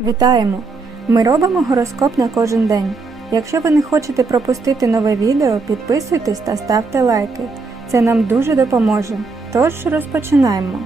Вітаємо! Ми робимо гороскоп на кожен день. Якщо ви не хочете пропустити нове відео, підписуйтесь та ставте лайки. Це нам дуже допоможе. Тож розпочинаємо.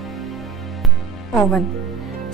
Овен.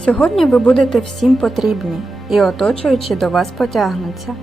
Сьогодні ви будете всім потрібні і оточуючі до вас потягнуться.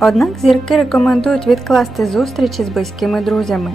Однак зірки рекомендують відкласти зустрічі з близькими друзями.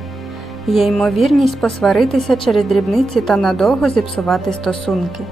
Є ймовірність посваритися через дрібниці та надовго зіпсувати стосунки.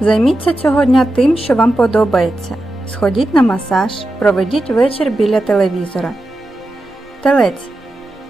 Займіться цього дня тим, що вам подобається. Сходіть на масаж, проведіть вечір біля телевізора. Телець.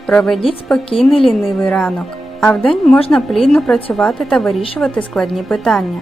Проведіть спокійний лінивий ранок, а вдень можна плідно працювати та вирішувати складні питання.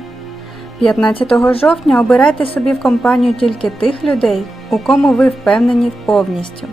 15 жовтня обирайте собі в компанію тільки тих людей, у кому ви впевнені повністю.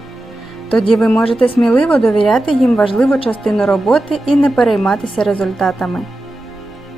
Тоді ви можете сміливо довіряти їм важливу частину роботи і не перейматися результатами.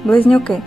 Близнюки.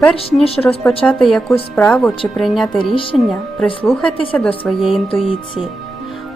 Перш ніж розпочати якусь справу чи прийняти рішення, прислухайтеся до своєї інтуїції.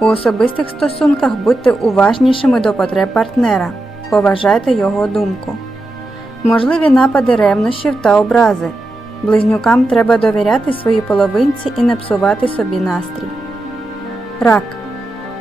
У особистих стосунках будьте уважнішими до потреб партнера, поважайте його думку. Можливі напади ревнощів та образи. Близнюкам треба довіряти своїй половинці і не псувати собі настрій. Рак.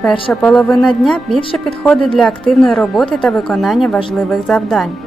Перша половина дня більше підходить для активної роботи та виконання важливих завдань.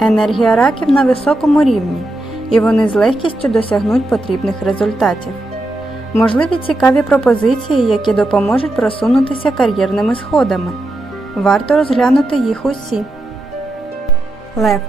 Енергія раків на високому рівні, і вони з легкістю досягнуть потрібних результатів. Можливі цікаві пропозиції, які допоможуть просунутися кар'єрними сходами. Варто розглянути їх усі. Лев.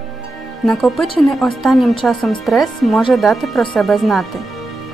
Накопичений останнім часом стрес може дати про себе знати.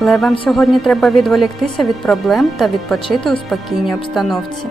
Левам сьогодні треба відволіктися від проблем та відпочити у спокійній обстановці.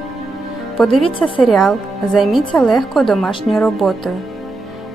Подивіться серіал, займіться легко домашньою роботою.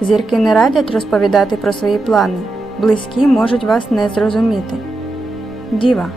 Зірки не радять розповідати про свої плани, близькі можуть вас не зрозуміти. Діва.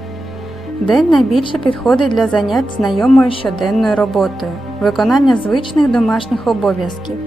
День найбільше підходить для занять знайомою щоденною роботою, виконання звичних домашніх обов'язків.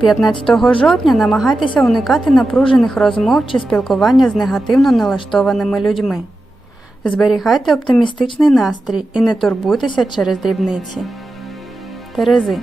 15 жовтня намагайтеся уникати напружених розмов чи спілкування з негативно налаштованими людьми. Зберігайте оптимістичний настрій і не турбуйтеся через дрібниці. Терези.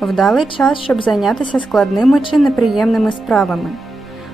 Вдалий час, щоб зайнятися складними чи неприємними справами.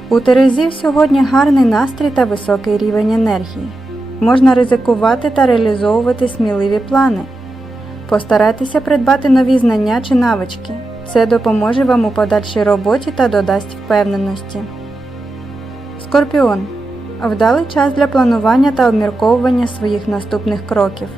У Терезів сьогодні гарний настрій та високий рівень енергії. Можна ризикувати та реалізовувати сміливі плани. Постарайтеся придбати нові знання чи навички. Це допоможе вам у подальшій роботі та додасть впевненості. Скорпіон. Вдалий час для планування та обмірковування своїх наступних кроків.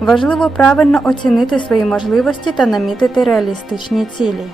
Важливо правильно оцінити свої можливості та намітити реалістичні цілі.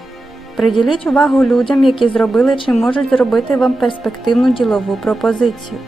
Приділіть увагу людям, які зробили чи можуть зробити вам перспективну ділову пропозицію.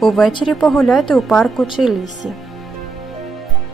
Увечері погуляйте у парку чи лісі.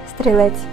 Стрілець.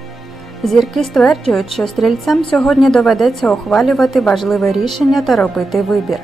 Зірки стверджують, що стрільцям сьогодні доведеться ухвалювати важливе рішення та робити вибір.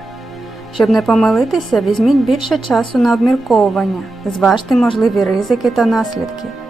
Щоб не помилитися, візьміть більше часу на обмірковування, зважте можливі ризики та наслідки.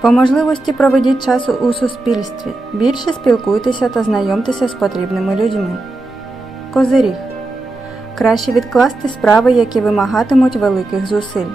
По можливості проведіть час у суспільстві, більше спілкуйтеся та знайомтеся з потрібними людьми. Козиріг. Краще відкласти справи, які вимагатимуть великих зусиль.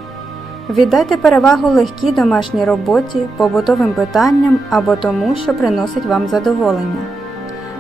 Віддайте перевагу легкій домашній роботі, побутовим питанням або тому, що приносить вам задоволення.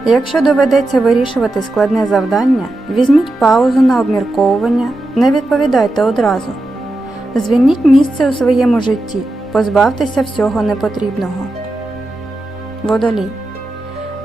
Якщо доведеться вирішувати складне завдання, візьміть паузу на обмірковування, не відповідайте одразу. Звільніть місце у своєму житті, позбавтеся всього непотрібного. Водолій.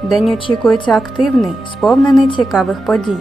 День очікується активний, сповнений цікавих подій.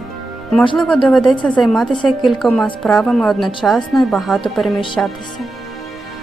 Можливо, доведеться займатися кількома справами одночасно і багато переміщатися.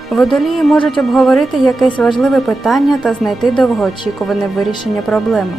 Водолії можуть обговорити якесь важливе питання та знайти довгоочікуване вирішення проблеми.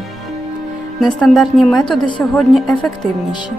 Нестандартні методи сьогодні ефективніші.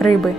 Риби.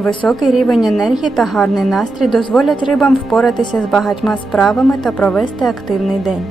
Високий рівень енергії та гарний настрій дозволять рибам впоратися з багатьма справами та провести активний день.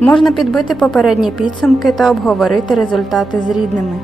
Можна підбити попередні підсумки та обговорити результати з рідними.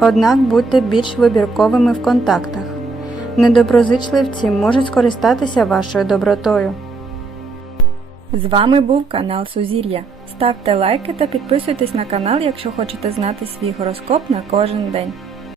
Однак будьте більш вибірковими в контактах. Недоброзичливці можуть скористатися вашою добротою. З вами був канал Сузір'я. Ставте лайки та підписуйтесь на канал, якщо хочете знати свій гороскоп на кожен день.